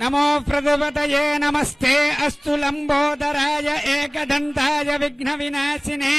नमो प्रदपतये नमस्ते। अस्तु लम्बोदराय एकदन्ताय विघ्नविनाशिने।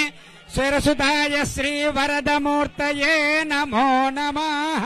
स्वरसुताय श्रीवरदमूर्तये नमो नमः।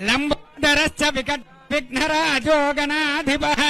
लम्बोदरश्च विकट विघ्नराजोगणाधिपः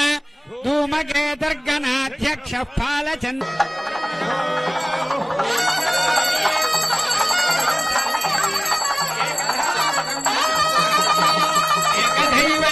धूमकेतर्गणाध्यक्षः फालचन्द्र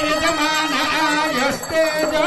గణాధిప ధూమకేతర్గణాధ్యక్ష పాలచంద్ర ఏకదైవ యజమానాయస్తేజో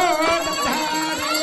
దధారి.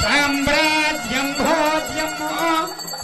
సామ్రాజ్యం భోజ్యం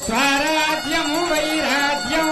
స్వరాజ్యం వైరాజ్యం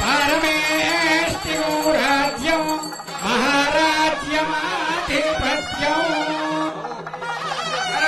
పరమేష్టిం రాజ్యం మహారాజ్యమాధిపత్యం హర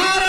హర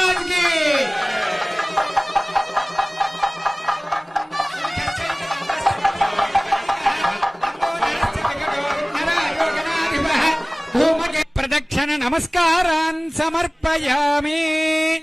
దర్శన నమస్కారాన్ సమర్పయామి.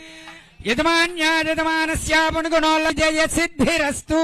యజమాన్యాజమానస్యాపుణుగుణోల్ల జయ సిద్ధిరస్తు.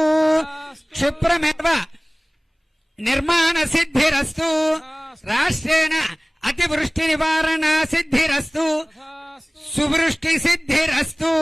క్షిప్రమేవ నిర్మాణ సిద్ధిరస్తు. రాష్ట్రేణ అతివృష్టి నివారణ సిద్ధిరస్తు. సువృష్టి సిద్ధిరస్తు.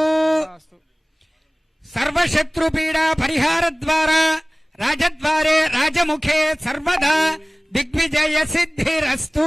సర్వశత్రు పీడా పరిహార ద్వారా రాజద్వారే రాజముఖే సర్వదా. దిగ్విజయ సిద్ధిరస్తు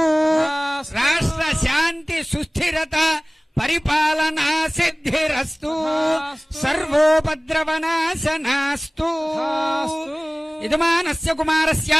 రాష్ట్ర శాంతి సుస్థిరత పరిపాలనా సిద్ధిరస్తు సర్వోపద్రవనాశనాస్తు యజమానస్య కుమారస్య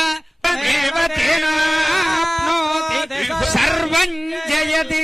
దేవతేనాప్నోతి సర్వం జయతి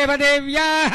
దేవదేవ్యాः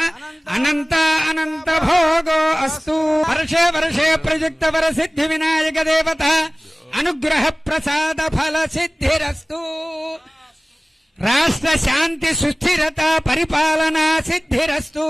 అనంత అనంత భోగో అస్తు వర్షే వర్షే ప్రయుక్త వర సిద్ధి వినాయక దేవత అనుగ్రహ ప్రసాద ఫల సిద్ధిరస్తు రాష్ట్ర శాంతి సుస్థిరత పరిపాలన సిద్ధిరస్తు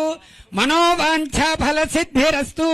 మనోవాంఛ ఫల సిద్ధిరస్తు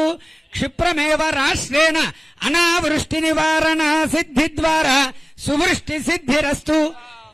క్షిప్రమేవ రాష్ట్రేణ అనావృష్టి నివారణ సిద్ధి ద్వారా సువృష్టి సిద్ధిరస్తు